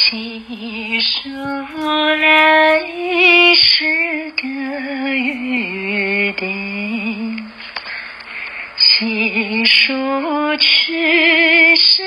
情书来时的雨点，情书去时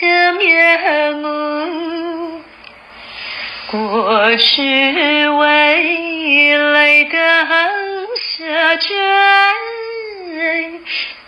的面目，过去未来的下卷，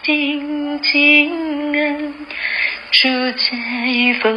静静。住在佛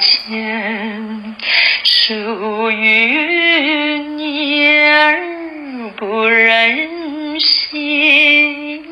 前，属于你而不忍心，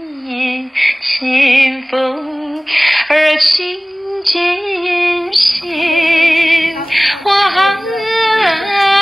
清风而清净心，花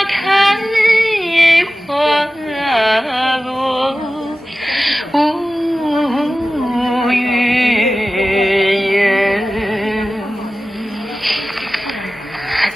开花落。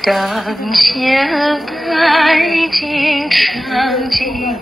当前白金长金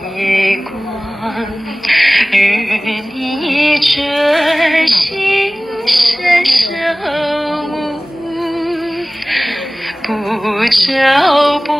光，与你真心深守，不照不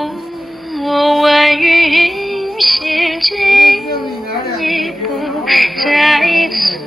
问云行君已不在此。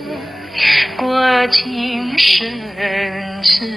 过尽深沉，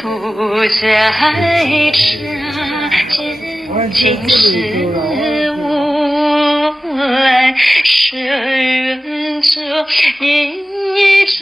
不再查见今世无来，深缘中一阵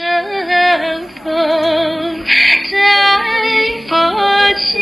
风，在佛前，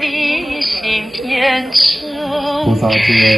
你心田中，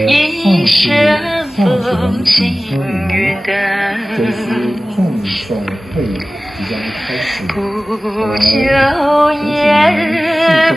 一生风轻云淡。不久也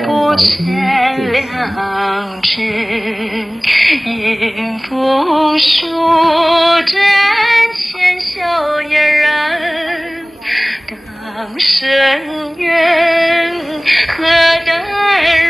不见良知，迎风树展前笑嫣然。当深渊何等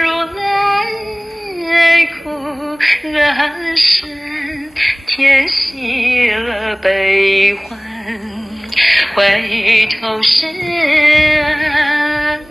如来苦难深，天熄了悲欢。回头是岸，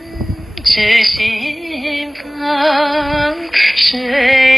知心房，谁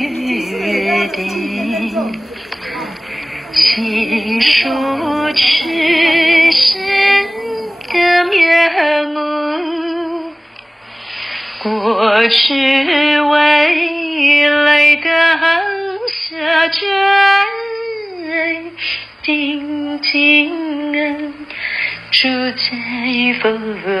在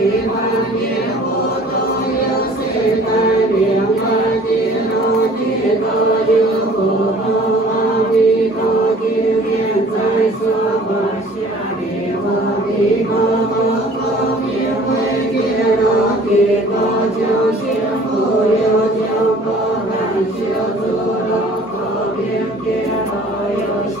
修行不用经过感情出路口并肩保佑心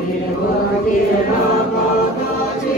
灵和谐共同富裕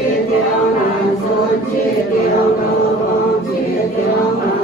难春季定投红旗九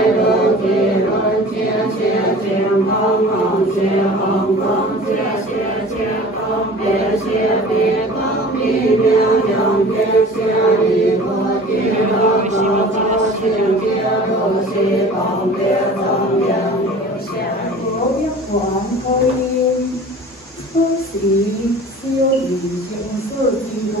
上所之恩，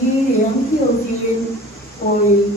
以灵救济，为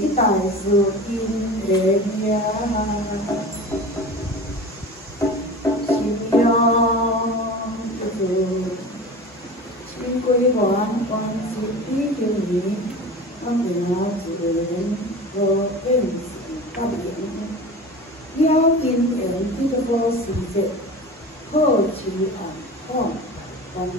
一大事经的名。信仰之主，请归还关心弟兄们，让我们自然和平相处，要坚定这个信仰。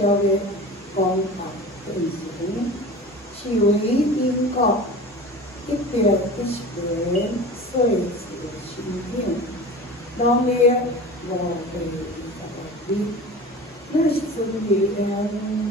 教育方法本身，注意听课，体贴学生，随时训练。当面或背地，每次给学生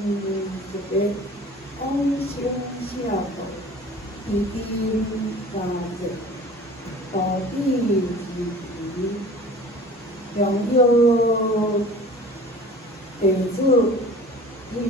一个安心下课，一点价值，到底是以强调电子。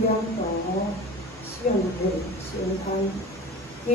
两道相对相安一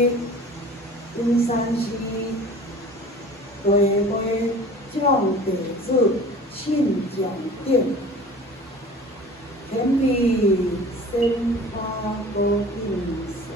阴山四五六七八九信十一十二十花多四十五十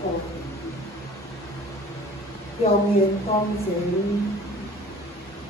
六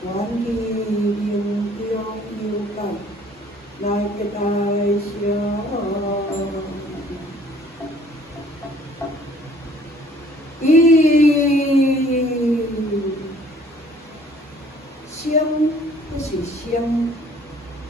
十七十八十九二来二一二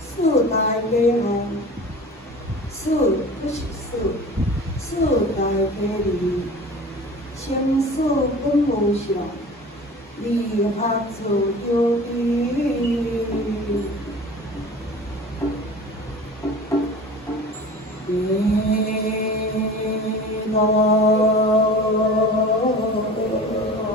四大悲欢四不是四四大美女青丝跟梦想你还做有意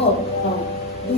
啊你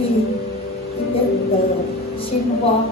一点的心花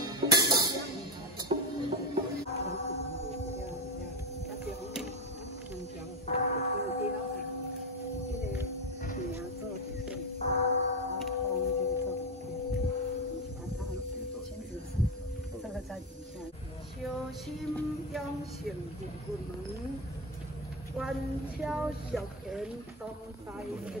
观巧学言当大天，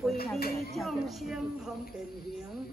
为利众生方便行，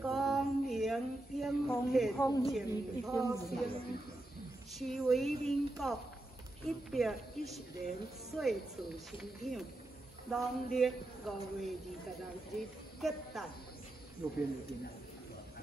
光明永恒净土性。是为民国一百一十年岁次生长，农历五月二十六日结诞。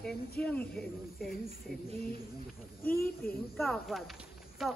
天请现前神医，以平教法作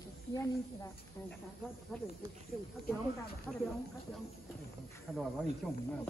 看到把你叫红了。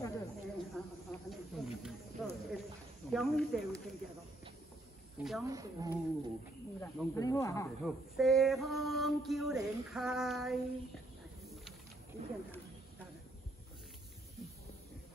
中医地位听见咯？中哦，拢对好。西方九连开，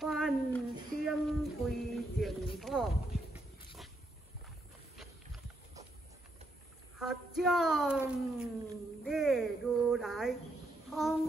万生归净土。合掌礼如来方。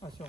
啊，行，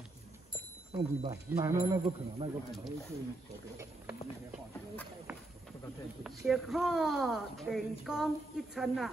弄明白，那那那个可能，那个可能。是石可电光一刹那，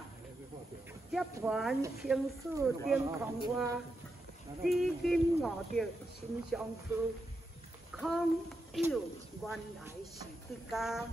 接团生死顶空花，至今我得心相思，空有原来是一家。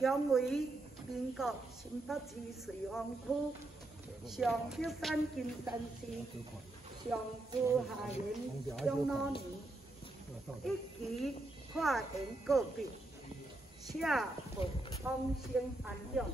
姜为民国新北市瑞芳区上德山金山寺上珠下园中老年一期跨言告别，谢佛往生安养。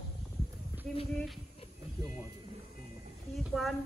今日机关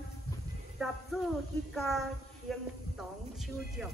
集资一家行动手足，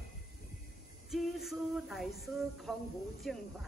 只需来师空无正法，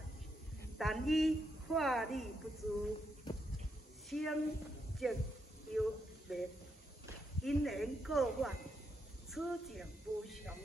但伊。化力不足，生则有灭，因缘各万，此境无常，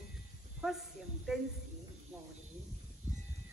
发生等时五年，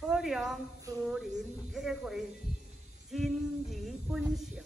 可量自人体会，真如本性，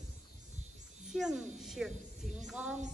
性色健康，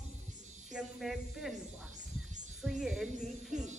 生命变化，虽然离去，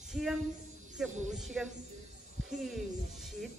生则无生，去实。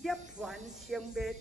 涅槃生灭，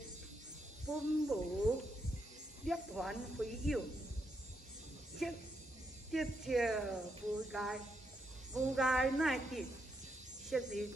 本无涅槃非有，即得着无碍，无碍乃得。昔日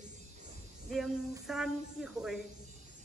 灵山一会，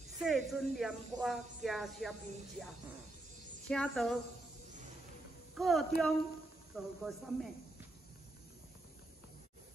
世尊莲花加设微笑，请到各中做个什么？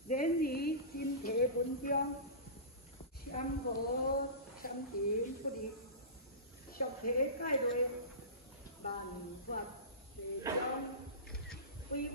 连于真题文中，全无。相见不离，俗体解类，万法皆空。为愿